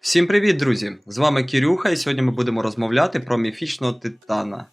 Всім привіт, друзі! З вами Кірюха, і сьогодні ми будемо розмовляти про міфічного титана.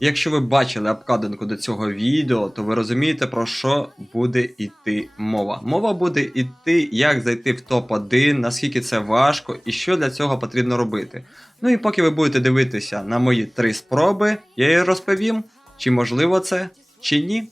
Якщо ви бачили обкладинку до цього відео, то ви розумієте, про що буде йти мова. Мова буде йти, як зайти в топ-1, наскільки це важко і що для цього потрібно робити. Ну і поки ви будете дивитися на мої три спроби, я їй розповім, чи можливо це, чи ні.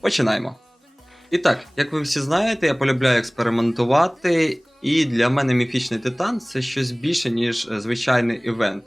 Починаємо. І так, як ви всі знаєте, я полюбляю експериментувати, і для мене міфічний титан це щось більше, ніж е, звичайний івент.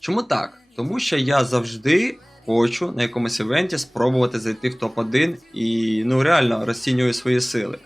Чому так? Тому що я завжди хочу на якомусь івенті спробувати зайти в топ-1 і ну реально розцінюю свої сили.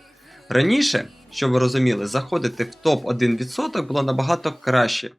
Раніше, щоб ви розуміли, заходити в топ-1% було набагато краще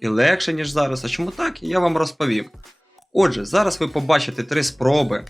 і легше, ніж зараз. А чому так? Я вам розповім. Отже, зараз ви побачите три спроби,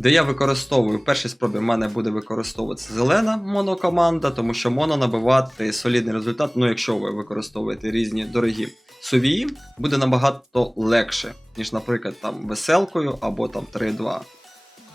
де я використовую в першій спробі в мене буде використовуватися зелена монокоманда, тому що моно набивати солідний результат, ну якщо ви використовуєте різні дорогі сувії, буде набагато легше, ніж, наприклад, там веселкою або там 3-2.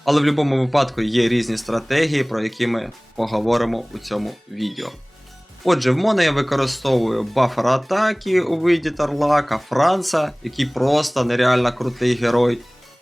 Але в будь-якому випадку є різні стратегії, про які ми поговоримо у цьому відео. Отже, в моно я використовую бафера атаки у виді Тарлака, Франца, який просто нереально крутий герой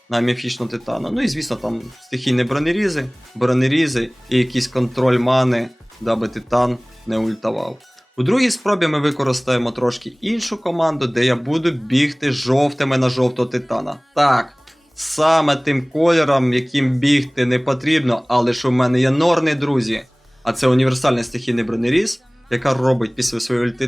на міфічну титана. Ну і звісно, там стихійні бронерізи, бронерізи і якийсь контроль мани, даби титан не ультавав. У другій спробі ми використаємо трошки іншу команду, де я буду бігти жовтими на жовтого титана. Так, саме тим кольором, яким бігти не потрібно, але ж у мене є норни, друзі. А це універсальний стихійний бронеріз, яка робить після своєї ульти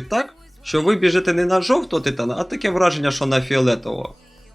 так, що ви біжите не на жовтого титана, а таке враження, що на фіолетового.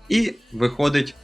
І виходить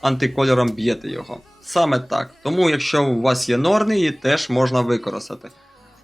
антикольором б'єте його. Саме так. Тому, якщо у вас є норни, її теж можна використати.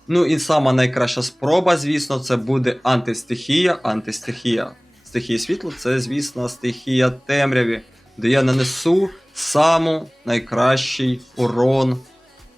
Ну і сама найкраща спроба, звісно, це буде антистихія, антистихія. Стихія світлу це, звісно, стихія темряві, де я нанесу саму найкращий урон.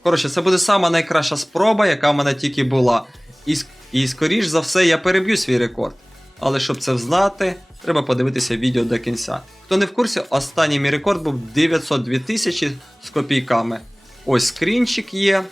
Коротше, це буде сама найкраща спроба, яка в мене тільки була. І, і скоріш за все я переб'ю свій рекорд. Але щоб це знати, треба подивитися відео до кінця. Хто не в курсі, останній мій рекорд був 902 тисячі з копійками. Ось скрінчик є.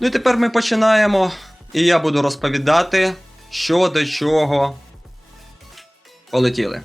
Ну і тепер ми починаємо. І я буду розповідати, що до чого. Полетіли.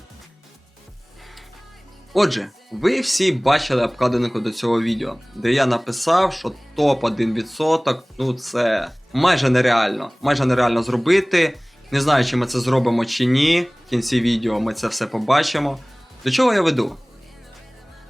Отже, ви всі бачили обкладинку до цього відео, де я написав, що топ 1%, ну це майже нереально. Майже нереально зробити. Не знаю, чи ми це зробимо чи ні. В кінці відео ми це все побачимо. До чого я веду?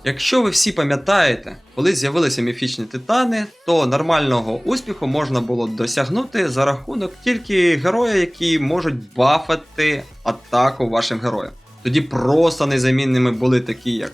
Якщо ви всі пам'ятаєте, коли з'явилися міфічні титани, то нормального успіху можна було досягнути за рахунок тільки героя, які можуть бафати атаку вашим героям. Тоді просто незамінними були такі, як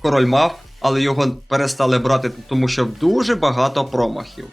Король Мав, але його перестали брати, тому що дуже багато промахів.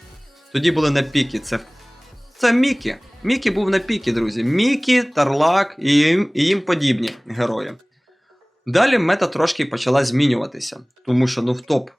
Тоді були на піки. Це, це Мікі. Мікі був на піки, друзі. Мікі, Тарлак і їм, і їм подібні герої. Далі мета трошки почала змінюватися, тому що ну в топ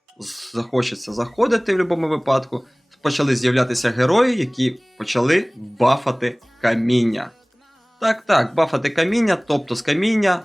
захочеться заходити в будь-якому випадку. Почали з'являтися герої, які почали бафати каміння. Так, так, бафати каміння, тобто з каміння.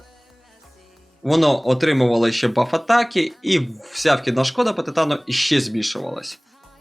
Воно отримувало ще баф атаки, і вся вхідна шкода по титану іще збільшувалась.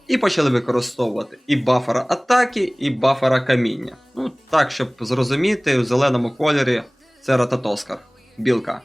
І почали використовувати і бафера атаки, і бафера каміння. Ну, так, щоб зрозуміти, в зеленому кольорі це Рататоскар, білка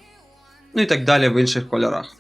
ну і так далі в інших кольорах.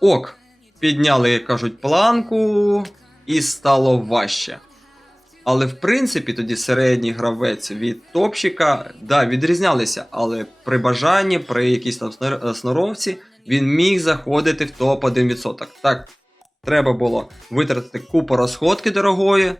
Ок, підняли, як кажуть, планку, і стало важче. Але в принципі тоді середній гравець від топчика да, відрізнялися, але при бажанні, при якійсь там сноровці, він міг заходити в топ 1%. Так, треба було витратити купу розходки дорогої,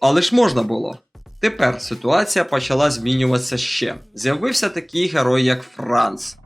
але ж можна було. Тепер ситуація почала змінюватися ще. З'явився такий герой, як Франц,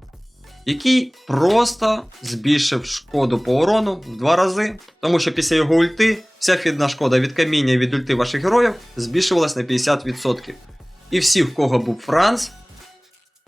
який просто збільшив шкоду по урону в два рази, тому що після його ульти вся фідна шкода від каміння від ульти ваших героїв збільшувалась на 50%. І всі, в кого був Франц,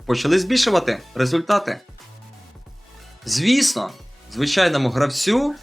почали збільшувати результати. Звісно, звичайному гравцю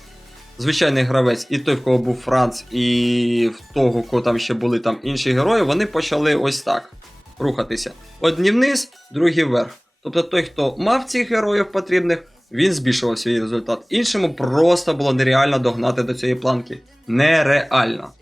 звичайний гравець, і той, в кого був Франц, і в того, у кого там ще були там інші герої, вони почали ось так рухатися. Одні вниз, другі вверх. Тобто той, хто мав цих героїв потрібних, він збільшував свій результат. Іншому просто було нереально догнати до цієї планки. Нереально.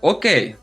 Окей.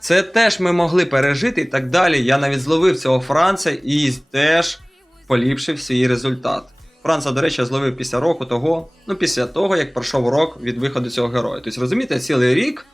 Це теж ми могли пережити і так далі. Я навіть зловив цього Франца і теж поліпшив свій результат. Франца, до речі, зловив після року того, ну після того, як пройшов рок від виходу цього героя. Тобто, розумієте, цілий рік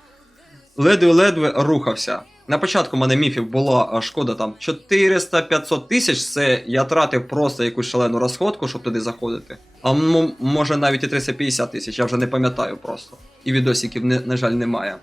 ледве-ледве рухався. На початку мене міфів була шкода там 400-500 тисяч. Це я тратив просто якусь шалену розходку, щоб туди заходити. А м- може навіть і 350 тисяч, я вже не пам'ятаю просто. І відосиків, не, на жаль, немає.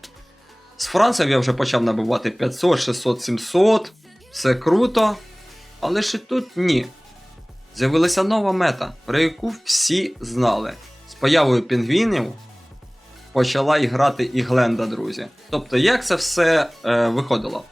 З Францем я вже почав набивати 500, 600, 700. Все круто. Але ж і тут ні. З'явилася нова мета, про яку всі знали. З появою пінгвінів почала і грати і Гленда, друзі. Тобто, як це все е, виходило?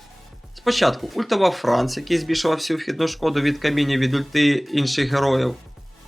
Спочатку ультував Франц, який збільшував всю вхідну шкоду від каміння від ульти інших героїв.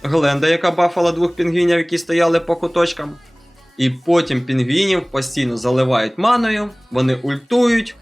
Гленда, яка бафала двох пінгвінів, які стояли по куточкам. І потім пінгвінів постійно заливають маною, вони ультують,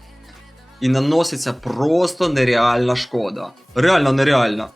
і наноситься просто нереальна шкода. Реально нереальна.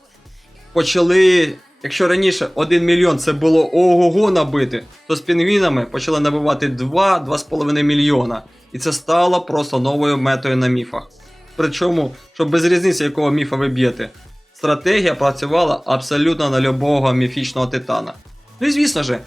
Почали, якщо раніше 1 мільйон це було ого-го набити, то з пінгвінами почали набивати 2-2,5 мільйона. І це стало просто новою метою на міфах. Причому, щоб без різниці, якого міфа ви б'єте, стратегія працювала абсолютно на любого міфічного титана. Ну і звісно же,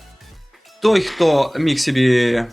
той, хто міг собі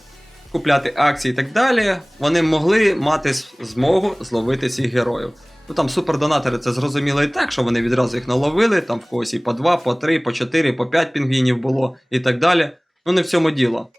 купляти акції і так далі, вони могли мати змогу зловити цих героїв. Ну там супердонатори це зрозуміло і так, що вони відразу їх наловили, там в когось і по 2, по 3, по 4, по 5 пінгвінів було і так далі. Ну не в цьому діло.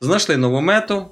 Знайшли нову мету.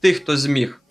Тих, хто зміг,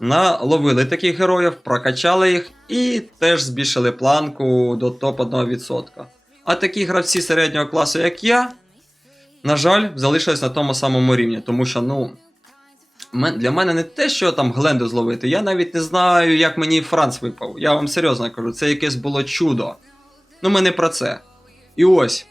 наловили таких героїв, прокачали їх і теж збільшили планку до топ 1%. А такі гравці середнього класу, як я, на жаль, залишились на тому самому рівні, тому що, ну. Для мене не те, що там Гленду зловити. Я навіть не знаю, як мені Франц випав. Я вам серйозно кажу, це якесь було чудо. Ну, ми не про це. І ось,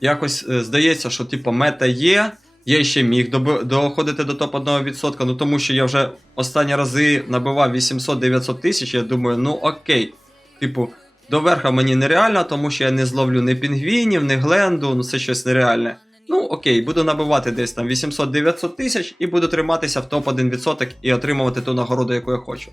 якось е, здається, що типу мета є. Я ще міг доходити до топ 1%, ну тому що я вже останні рази набивав 800-900 тисяч. Я думаю, ну окей. Типу, до верха мені нереально, тому що я не зловлю ні пінгвінів, ні гленду, ну це щось нереальне. Ну окей, буду набивати десь там 800-900 тисяч і буду триматися в топ 1% і отримувати ту нагороду, яку я хочу.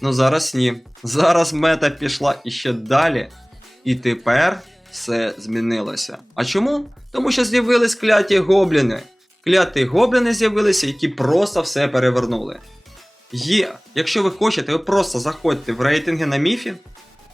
Ну зараз ні. Зараз мета пішла іще далі. І тепер все змінилося. А чому? Тому що з'явились кляті гобліни. Кляті гобліни з'явилися, які просто все перевернули. Є, якщо ви хочете, ви просто заходьте в рейтинги на міфі,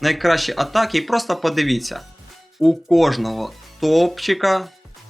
найкращі атаки, і просто подивіться. У кожного топчика,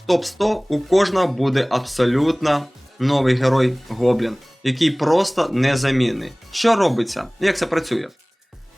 топ 100, у кожного буде абсолютно новий герой Гоблін, який просто незамінний. Що робиться? Як це працює?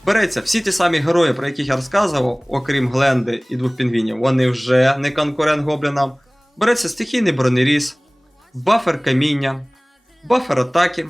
Береться всі ті самі герої, про яких я розказував, окрім Гленди і двох пінгвінів, вони вже не конкурент гоблінам. Береться стихійний бронеріз, бафер каміння, бафер атаки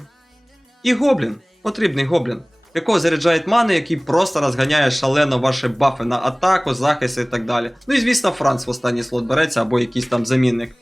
і гоблін, потрібний гоблін, якого заряджають мани, який просто розганяє шалено ваші бафи на атаку, захист і так далі. Ну і звісно, Франц в останній слот береться або якийсь там замінник.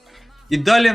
І далі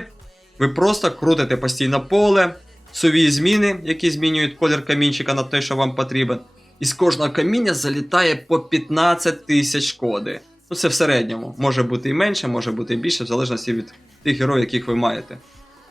ви просто крутите постійно поле, суві зміни, які змінюють колір камінчика на те, що вам потрібен. І з кожного каміння залітає по 15 тисяч шкоди. Ну це в середньому. Може бути і менше, може бути і більше, в залежності від тих героїв, яких ви маєте.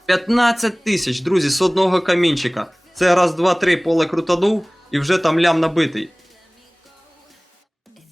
15 тисяч, друзі, з одного камінчика. Це раз, два, три поле крутанув і вже там лям набитий.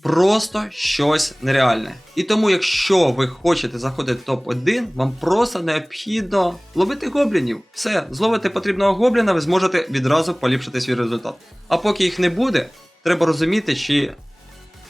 Просто щось нереальне. І тому, якщо ви хочете заходити в топ-1, вам просто необхідно ловити гоблінів. Все, зловити потрібного гобліна, ви зможете відразу поліпшити свій результат. А поки їх не буде, треба розуміти, чи,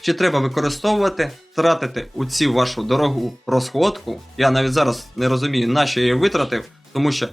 чи треба використовувати, тратити у цю вашу дорогу розходку. Я навіть зараз не розумію, на що я її витратив, тому що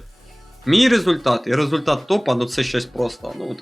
мій результат і результат топа, ну це щось просто. Ну,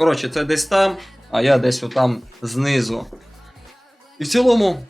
Коротше, це десь там, а я десь отам знизу. І в цілому,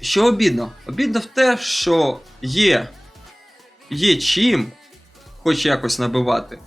що обідно? Обідно в те, що є, є чим хоч якось набивати.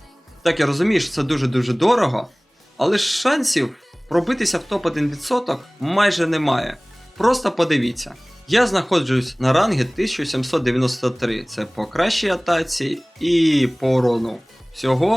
Так я розумію, що це дуже-дуже дорого, але шансів пробитися в топ-1% майже немає. Просто подивіться. Я знаходжусь на рангі 1793. Це по кращій атаці і по урону. Всього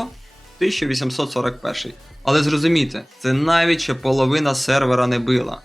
1841. Але зрозумійте, це навіть ще половина сервера не била.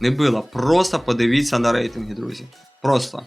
Не била. Просто подивіться на рейтинги, друзі. Просто.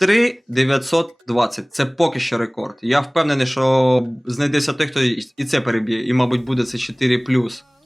3920. Це поки що рекорд. Я впевнений, що знайдеться той, хто і це переб'є. І, мабуть, буде це 4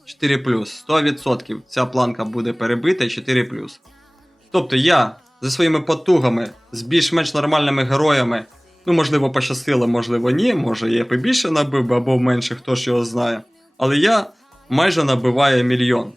4 100% ця планка буде перебита і 4 Тобто я зі своїми потугами, з більш-менш нормальними героями, ну, можливо, пощастило, можливо, ні, може я побільше набив би або менше, хто ж його знає. Але я майже набиваю мільйон.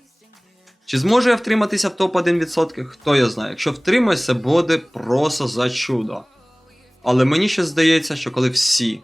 Чи зможу я втриматися в топ-1%? Хто я знає. Якщо втримаюся, буде просто за чудо. Але мені ще здається, що коли всі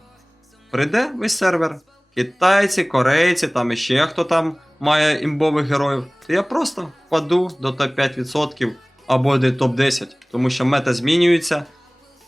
прийде весь сервер, китайці, корейці, там іще хто там має імбових героїв, то я просто впаду до топ-5% або до топ-10, тому що мета змінюється,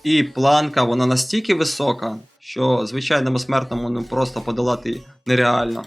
і планка вона настільки висока, що звичайному смертному ну, просто подолати нереально.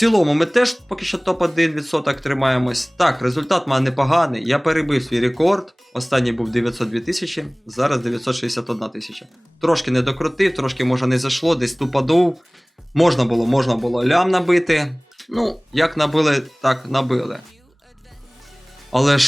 Цілому, ми теж поки що топ-1% тримаємось. Так, результат має непоганий. Я перебив свій рекорд. Останній був 902 тисячі, зараз 961 тисяча. Трошки не докрутив, трошки може не зайшло, десь тупадув. Можна було, можна було лям набити. Ну, як набили, так набили. Але ж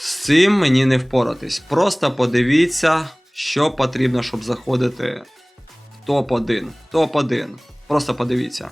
з цим мені не впоратись. Просто подивіться, що потрібно, щоб заходити в топ-1. Топ-1. Просто подивіться.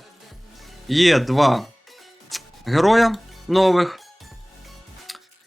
Є два героя нових.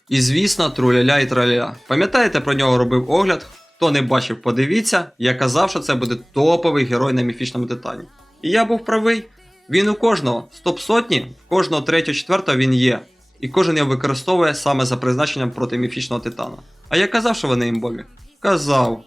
І, звісно, труляля і траляля. Пам'ятаєте, про нього робив огляд? Хто не бачив, подивіться. Я казав, що це буде топовий герой на міфічному титані. І я був правий. Він у кожного з топ-сотні, кожного третього, четвертого він є. І кожен його використовує саме за призначенням проти міфічного титана. А я казав, що вони імбові? Казав.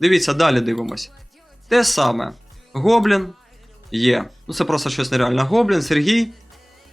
Дивіться, далі дивимось. Те саме. Гоблін є. Ну це просто щось нереальне. Гоблін, Сергій,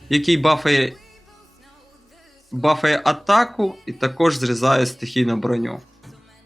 який бафає. Бафає атаку і також зрізає стихійну броню.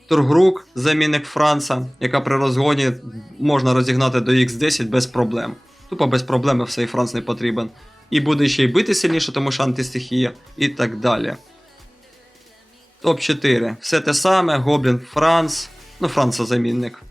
Тургрук, замінник Франца, яка при розгоні можна розігнати до Х10 без проблем. Тупо без проблем все і Франц не потрібен. І буде ще й бити сильніше, тому що антистихія, і так далі. Топ-4. Все те саме, Гоблін Франц. Ну, Франца замінник.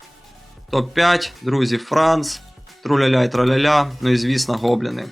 Топ-5, друзі, Франц, труляля і траляля, ну і звісно, гобліни.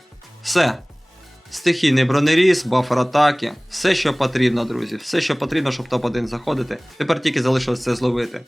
Все. Стихійний бронеріз, бафер атаки, все, що потрібно, друзі. Все, що потрібно, щоб топ-1 заходити. Тепер тільки залишилось це зловити.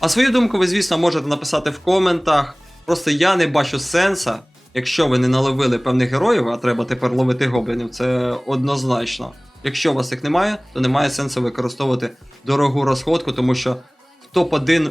А свою думку ви, звісно, можете написати в коментах. Просто я не бачу сенса, якщо ви не наловили певних героїв, а треба тепер ловити гоблінів, це однозначно. Якщо у вас їх немає, то немає сенсу використовувати дорогу розходку, тому що в топ-1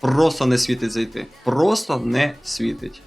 просто не світить зайти. Просто не світить.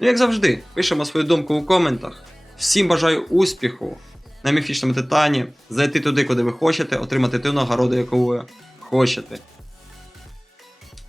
Ну, як завжди, пишемо свою думку у коментах. Всім бажаю успіху на міфічному титані, зайти туди, куди ви хочете, отримати ту нагороду, яку ви хочете.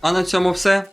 А на цьому все.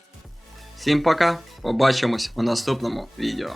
Всім пока. Побачимось у наступному відео.